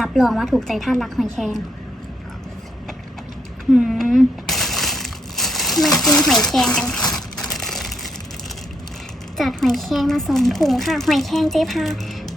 รับรองว่าถูกใจท่านรักหอยแครงหืมมากินหอยแครงกันค่ะ จัดหอยแครงมาสองถุงค่ะ หอยแครงเจ๊พา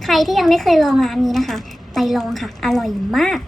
ใครที่ยังไม่เคยลองร้านนี้นะคะ ไปลองค่ะ อร่อยมาก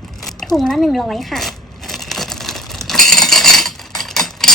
ถุงละหนึ่งร้อยค่ะ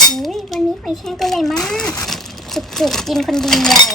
เฮ้ยวันนี้หอยแครงตัวใหญ่มาก จุกๆกินคนเดียว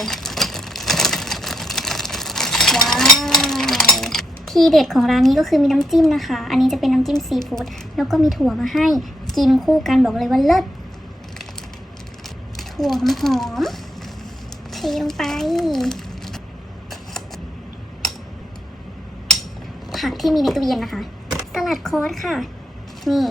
ทีเด็ดของร้านนี้ก็คือมีน้ำจิ้มนะคะ อันนี้จะเป็นน้ำจิ้มซีฟู้ดแล้วก็มีถั่วมาให้กินคู่กันบอกเลยว่าเลิศถั่วหอมๆเทลงไป ผักที่มีในตู้เย็นนะคะสลัดคอสค่ะ นี่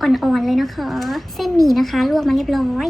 อ่อนๆเลยนะคะ เส้นหมี่นะคะ ลวกมาเรียบร้อย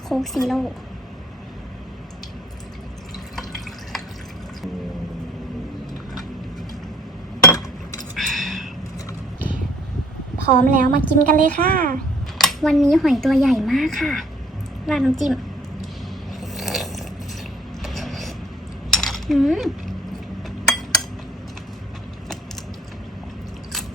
โค้กซีโร่ ร้อมแล้วมากินกันเลยค่ะ วันนี้หอยตัวใหญ่มากค่ะราดน้ำจิ้มอืม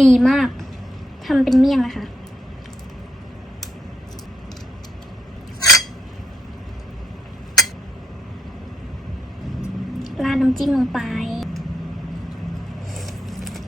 ดีมากทำเป็นเมี่ยงนะคะ ราด น้ำจิ้มลงไป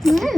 อืม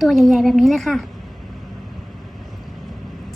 ตัวใหญ่ๆแบบนี้เลยค่ะ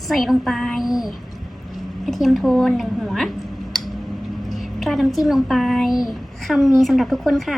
ใส่ลงไป กระเทียมโทนหนึ่งหัวราดน้ำจิ้มลงไปคำนี้สำหรับทุกคนค่ะ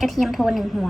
กระเทียมโทนหนึ่งหัว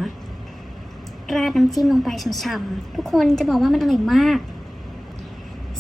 ราดน้ำจิ้มลงไปช่ำๆทุกคนจะบอกว่ามันอร่อยมาก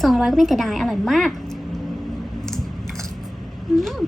สองร้อยก็ไม่เสียดายอร่อยมาก อืม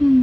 อืม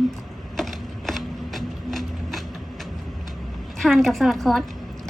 ทาน กับสลัดคอส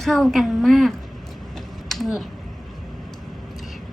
เข้ากันมาก นี่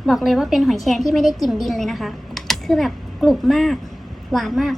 บอกเลยว่าเป็นหอยแครงที่ไม่ได้กลิ่นดินเลยนะคะ คือแบบกรุบมาก หวานมาก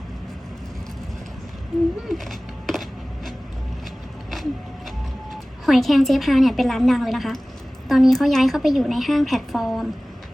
หอยแครงเจ๊พาเนี่ยเป็นร้านดังเลยนะคะ ตอนนี้เขาย้ายเข้าไปอยู่ในห้างแพลตฟอร์ม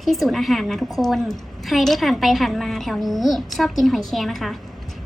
ที่ศูนย์อาหารนะทุกคน ใครได้ผ่านไปผ่านมาแถวนี้ ชอบกินหอยแครงนะคะ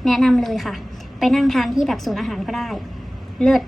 แนะนำเลยค่ะ ไปนั่งทานที่แบบศูนย์อาหารก็ได้ เลิศ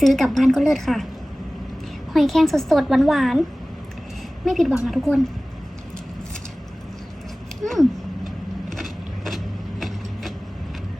ซื้อกลับบ้านก็เลิศค่ะ หอยแครงสดๆหวานๆ ไม่ผิดหวังนะทุกคนอืม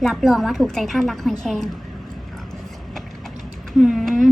รับรองว่าถูกใจท่านรักหอยแครงหืม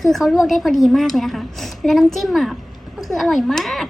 คือเขาลวกได้พอดีมากเลยนะคะ แล้วน้ำจิ้มอะก็คืออร่อยมาก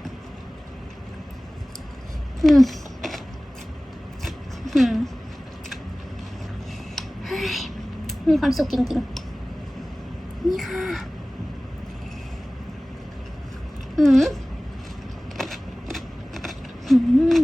อืมมีความสุขจริงๆ นี่ค่ะ อืมอืม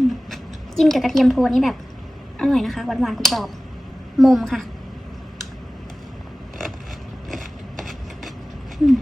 กินกับกระเทียมโทนนี่แบบ อร่อยนะคะ หวานๆกรอบๆมุมค่ะอืม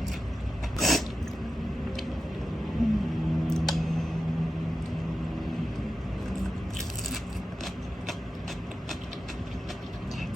อืม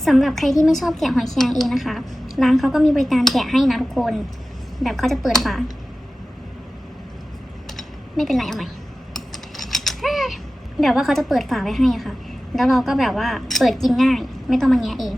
สำหรับใครที่ไม่ชอบแกะหอยแครงเองนะคะ ร้านเขาก็มีบริการแกะให้นะทุกคน แบบเขาจะเปิดฝา ไม่เป็นไรเอาใหม่แบบว่าเขาจะเปิดฝาไว้ให้อะค่ะ แล้วเราก็แบบว่าเปิดกินง่าย ไม่ต้องมาแงะเอง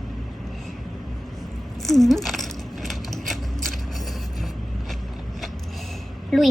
ลุย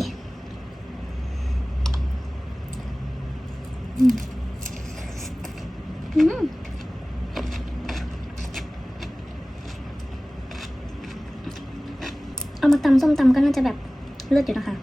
อืมอืม เอามา ตำส้มตำก็น่าจะแบบเลือดอยู่นะคะ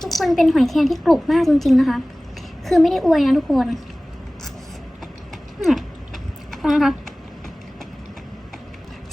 ทุกคนเป็นหอยแครงที่กรุบมากจริง ๆนะคะ คือไม่ได้อวยนะทุกคนฟังนะคะ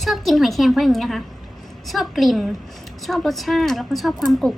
ชอบกินหอยแครงเพราะอย่างนี้นะคะ ชอบกลิ่น ชอบรสชาติแล้วก็ชอบความกรุบ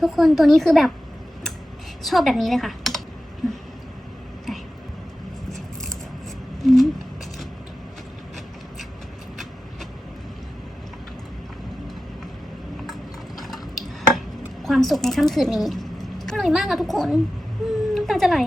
ทุกคนตัวนี้คือแบบชอบแบบนี้เลยค่ะอืมไปอืม ความสุขในค่ำคืนนี้อร่อยมากอะทุกคนน้ำตาจะไหล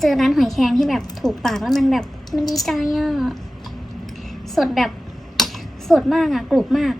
เจอร้านหอยแครงที่แบบถูกปากแล้วมันแบบมันดีใจอะสดแบบสดมากอะกรุบมาก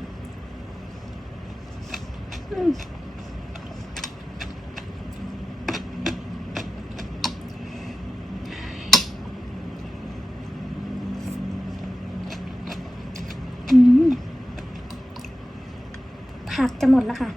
ผักจะหมดแล้วค่ะ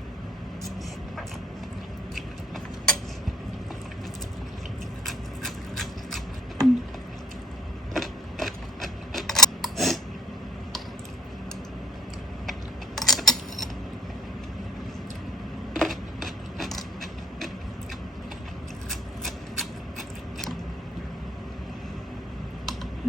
ค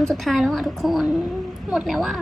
ำสุดท้ายแล้วอะทุกคน หมดแล้วอะ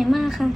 อืมอร่อยมากค่ะ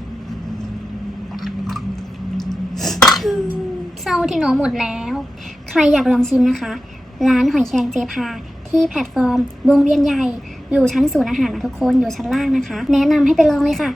เศร้าที่น้องหมดแล้ว ใครอยากลองชิมนะคะ ร้านหอยแครงเจพาที่แพลตฟอร์ม วงเวียนใหญ่ อยู่ชั้นศูนย์อาหารนะทุกคนอยู่ชั้นล่างนะคะ แนะนำให้ไปลองเลยค่ะ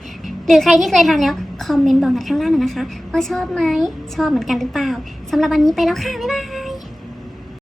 หรือใครที่เคยทานแล้ว คอมเมนต์บอกน่อยข้างล่างหน่อยนะคะ ว่าชอบไหมชอบเหมือนกันหรือเปล่าสำหรับวันนี้ไปแล้วค่ะ บ๊ายบาย